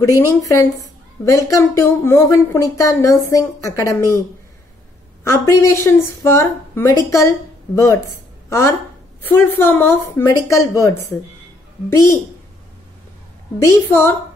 Good evening friends. Welcome to Mohan Punitha Nursing Academy. Abbreviations for medical words or full form of medical words. B. B for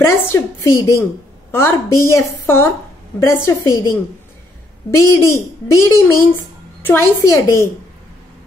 breastfeeding or BF for breastfeeding. BD. BD means twice a day.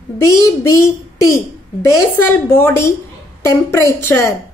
BBT. Basal body temperature.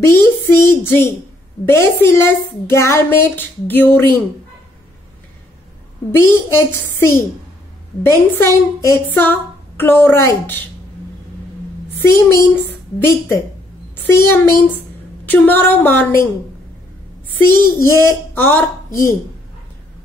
BCG. Bacillus galmate urine. BHC. Benzene hexachloride. C means with. CM means tomorrow morning. CARE.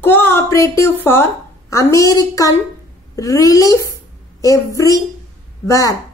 Cooperative for American Relief Everywhere.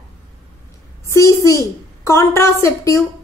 CC. Contraceptive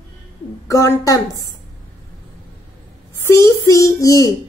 condoms. CCE.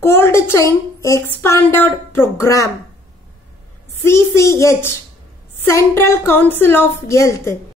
Cold Chain Expanded Program. CCH. Central Council of Health.